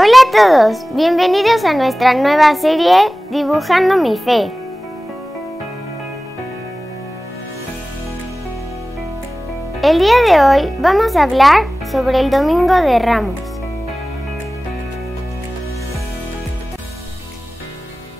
Hola a todos, bienvenidos a nuestra nueva serie Dibujando mi fe. El día de hoy vamos a hablar sobre el Domingo de Ramos.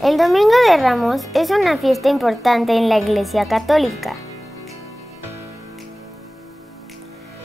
El Domingo de Ramos es una fiesta importante en la Iglesia Católica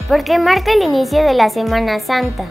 porque marca el inicio de la Semana Santa.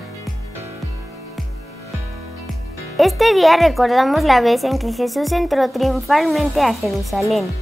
Este día recordamos la vez en que Jesús entró triunfalmente a Jerusalén.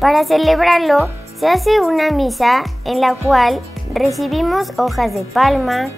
Para celebrarlo, se hace una misa en la cual recibimos hojas de palma,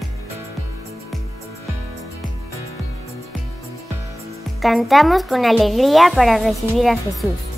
cantamos con alegría para recibir a Jesús.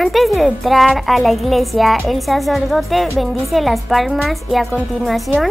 Antes de entrar a la iglesia, el sacerdote bendice las palmas y a continuación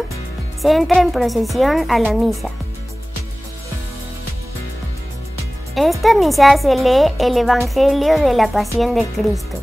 se entra en procesión a la misa. Esta misa se lee el Evangelio de la Pasión de Cristo,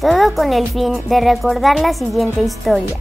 todo con el fin de recordar la siguiente historia.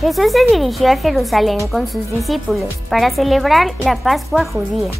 Jesús se dirigió a Jerusalén con sus discípulos para celebrar la Pascua judía.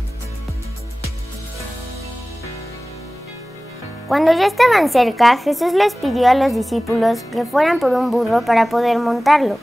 Cuando ya estaban cerca, Jesús les pidió a los discípulos que fueran por un burro para poder montarlo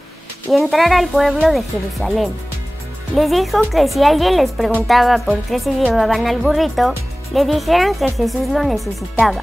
y entrar al pueblo de Jerusalén. Les dijo que si alguien les preguntaba por qué se llevaban al burrito, le dijeran que Jesús lo necesitaba.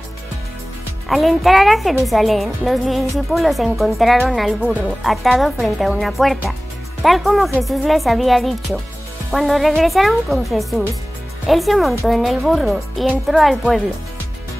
Al entrar a Jerusalén, los discípulos encontraron al burro atado frente a una puerta, tal como Jesús les había dicho. Cuando regresaron con Jesús, él se montó en el burro y entró al pueblo.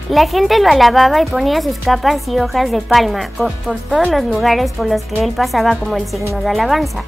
La gente lo alababa y ponía sus capas y hojas de palma por todos los lugares por los que él pasaba como el signo de alabanza.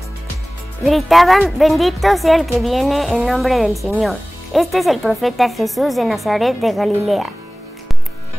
Gritaban, bendito sea el que viene en nombre del Señor. Este es el profeta Jesús de Nazaret de Galilea.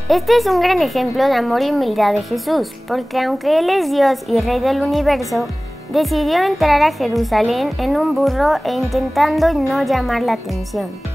Este es un gran ejemplo de amor y humildad de Jesús, porque aunque Él es Dios y Rey del universo, decidió entrar a Jerusalén en un burro e intentando no llamar la atención.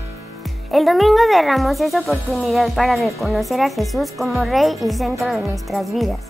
El Domingo de Ramos es oportunidad para reconocer a Jesús como Rey y centro de nuestras vidas.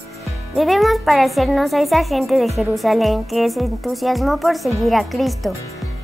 Debemos parecernos a esa gente de Jerusalén que se entusiasmó por seguir a Cristo.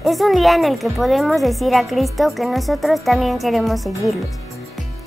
Es un día en el que podemos decir a Cristo que nosotros también queremos seguirlos.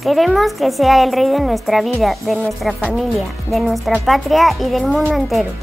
Queremos que sea el Rey de nuestra vida, de nuestra familia, de nuestra patria y del mundo entero.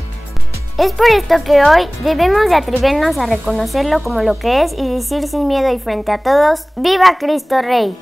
Es por esto que hoy debemos de atrevernos a reconocerlo como lo que es y decir sin miedo y frente a todos, ¡Viva Cristo Rey!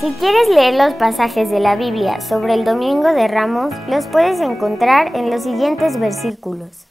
Si quieres leer los pasajes de la Biblia sobre el Domingo de Ramos, los puedes encontrar en los siguientes versículos.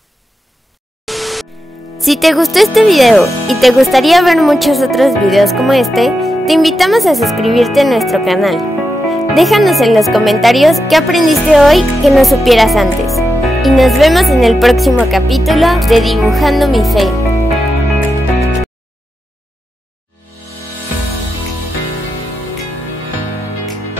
Si te gustó este video y te gustaría ver muchos otros videos como este, te invitamos a suscribirte a nuestro canal. Déjanos en los comentarios qué aprendiste hoy que no supieras antes y nos vemos en el próximo capítulo de Dibujando mi Fe.